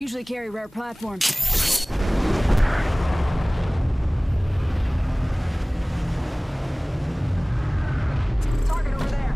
Usually carry rare platforms. Target over there.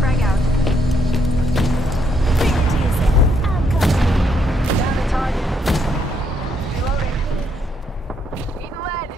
Frag out. Down the target. Reloading. Eating lead.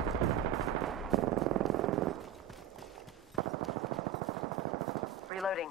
Reloading.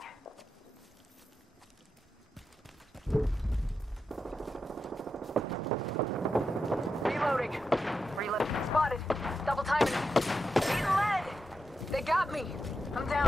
Reloading. Reload. Spotted. Double timing. Eating lead. They got me. I'm down.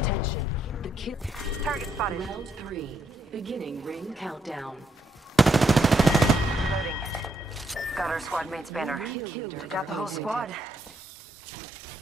Attention. The kill. Target spotted. Round three. Beginning ring countdown. Reloading. Got our squad mate's banner. Got the whole squad.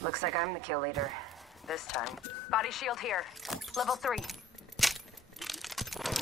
Looks like I'm the kill leader. This time. Body shield here. Level three.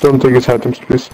Don't take his items, please.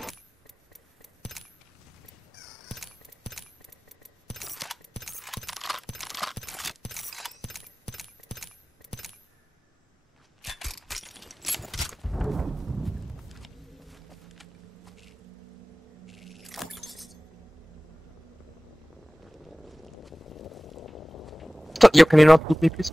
Stop, yo, can you not put me, please?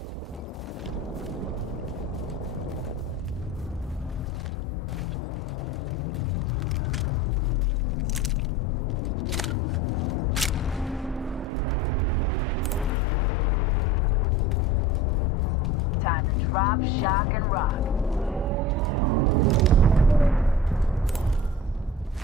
Drop, shock, and rock.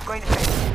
Going to face.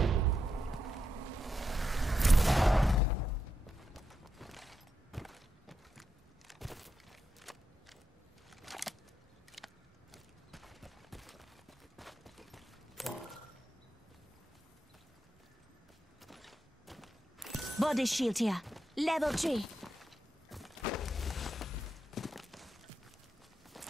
Body shield here. Level 3.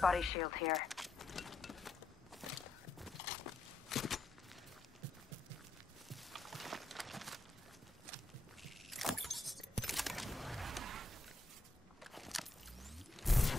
Body shield here.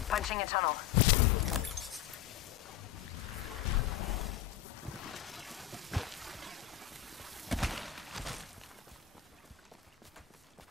Punching a tunnel.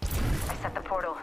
I set the portal.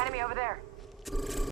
Enemy over there.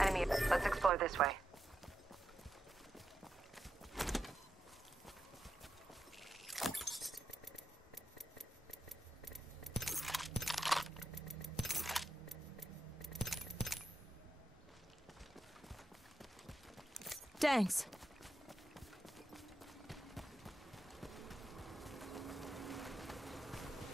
Enemy, let's explore this way. Thanks.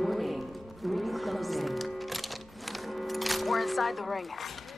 Warning. Closing. We're inside the ring.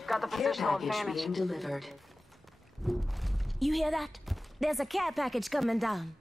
Got the Care positional package advantage. being delivered. You hear that? There's a care package coming down.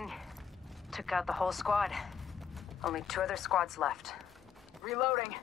Reloading. Took out the whole squad. Only two other squads left. Reloading.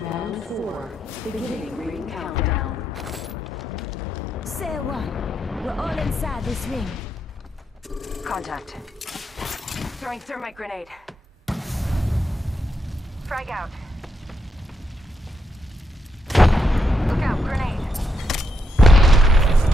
Round four. Beginning ring countdown. Say one, We're all inside this ring. Contact. Throwing thermite grenade. Frag out. Look out, grenade.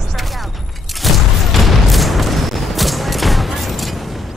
Frag out.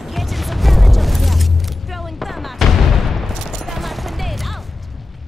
Catching some damage over here. Throwing thermite. Thermite grenade out.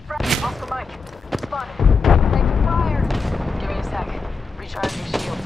Frag off the mic. Spotted. Taking fire. Give me a sec. Recharge your shield.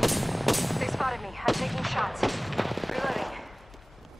They spotted me. I'm taking shots. Reloading.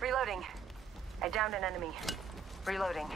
Reloading. I downed an enemy. Reloading.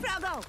Bravo!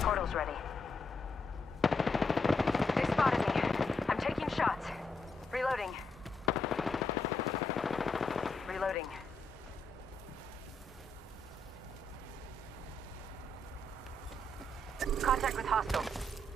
Portal's ready. They spotted me. I'm taking shots. Reloading. Reloading. Contact with hostile.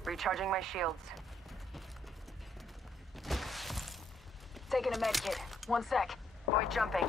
Recharging my shields. Taking a med kit. One sec. Boy jumping.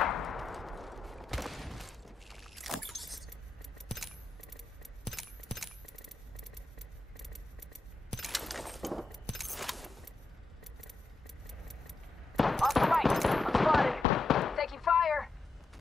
Off the right. I'm spotted. Taking fire.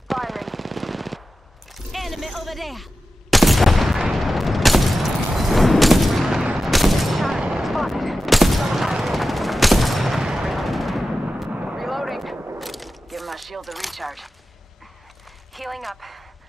Firing. Enemy over there! Shot. Spotted. Reloading. Give my shield a recharge. Healing up.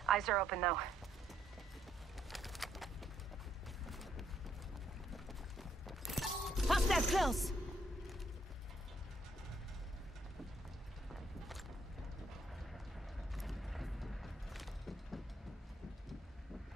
Eyes are open though. Hostile close!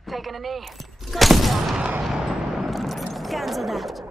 Taking a knee. Cancel that.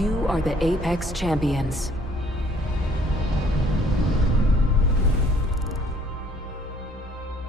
You are the Apex Champions.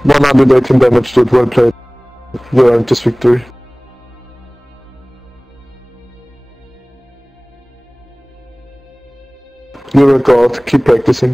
One hundred eighteen damage to it, well played. You earned this victory. You're a god, keep practicing.